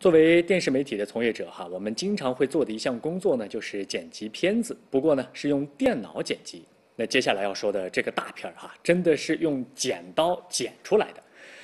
作为电视媒体的从业者哈，我们经常会做的一项工作呢，就是剪辑片子。不过呢，是用电脑剪辑。那接下来要说的这个大片儿哈，真的是用剪刀剪出来的，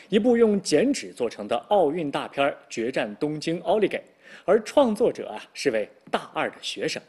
一部用剪纸做成的奥运大片《决战东京奥利给》，而创作者啊是位大二的学生。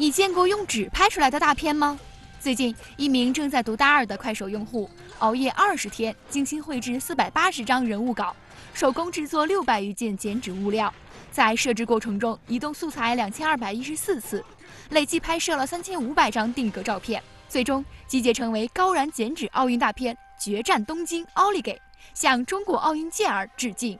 你见过用纸拍出来的大片吗？最近，一名正在读大二的快手用户熬夜二十天，精心绘制四百八十张人物稿，手工制作六百余件剪纸物料，在设置过程中移动素材两千二百一十四次，累计拍摄了三千五百张定格照片，最终集结成为高燃剪纸奥运大片《决战东京奥利给》，向中国奥运健儿致敬。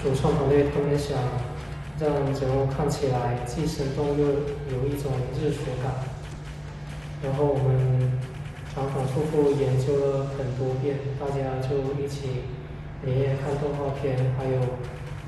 主创团队他们想让人物看起来既生动又有一种日出感，然后我们反反复复研究了很多遍，大家就一起连夜看动画片，还有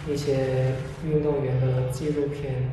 一些运动员的纪录片，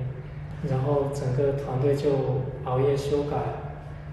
然后整个团队就熬夜修改，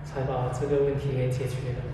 才把这个问题给解决了。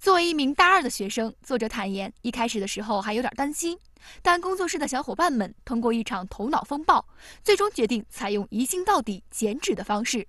作为一名大二的学生，作者坦言，一开始的时候还有点担心，但工作室的小伙伴们通过一场头脑风暴，最终决定采用一镜到底剪纸的方式。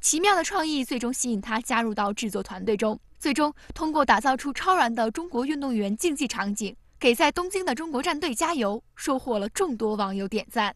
奇妙的创意最终吸引他加入到制作团队中，最终通过打造出超燃的中国运动员竞技场景，给在东京的中国战队加油，收获了众多网友点赞。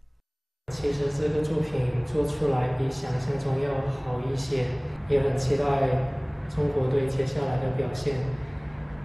其实这个作品做出来比想象中要好一些，也很期待。中国队接下来的表现，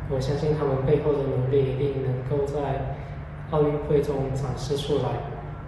我相信他们背后的努力一定能够在奥运会中展示出来。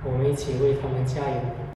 我们一起为他们加油！